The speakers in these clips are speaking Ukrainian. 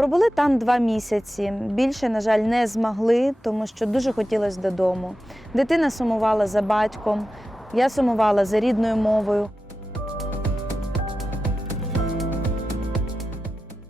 Пробули там два місяці. Більше, на жаль, не змогли, тому що дуже хотілося додому. Дитина сумувала за батьком, я сумувала за рідною мовою.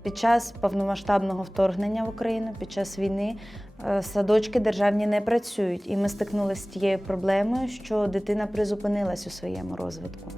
Під час повномасштабного вторгнення в Україну, під час війни, е, садочки державні не працюють, і ми стикнулися з тією проблемою, що дитина призупинилась у своєму розвитку.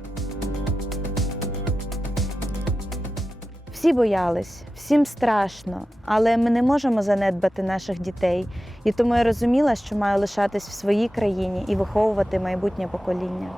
Всі боялись, всім страшно, але ми не можемо занедбати наших дітей. І тому я розуміла, що маю лишатись в своїй країні і виховувати майбутнє покоління.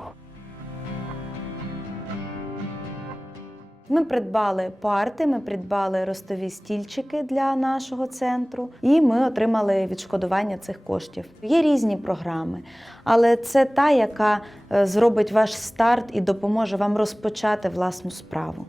Ми придбали парти, ми придбали ростові стільчики для нашого центру, і ми отримали відшкодування цих коштів. Є різні програми, але це та, яка е, зробить ваш старт і допоможе вам розпочати власну справу.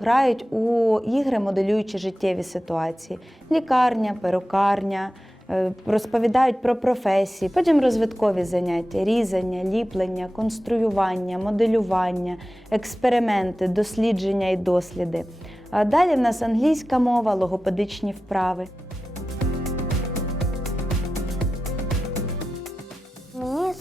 Грають у ігри, моделюючи життєві ситуації: лікарня, перукарня, е, розповідають про професії, потім розвиткові заняття, різання, ліплення, конструювання, моделювання, експерименти, дослідження і досліди. А далі в нас англійська мова, логопедичні вправи.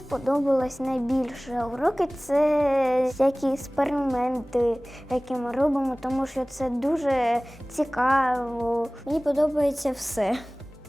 Сподобалось найбільше уроки це всякі експерименти, які ми робимо, тому що це дуже цікаво. Мені подобається все.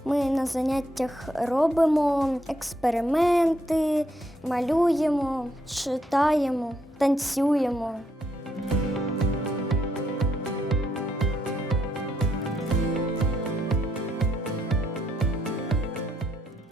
Ми на заняттях робимо експерименти, малюємо, читаємо, танцюємо.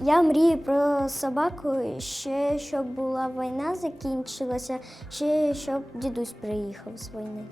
Я мрію про собаку ще щоб була війна закінчилася, ще щоб дідусь приїхав з війни.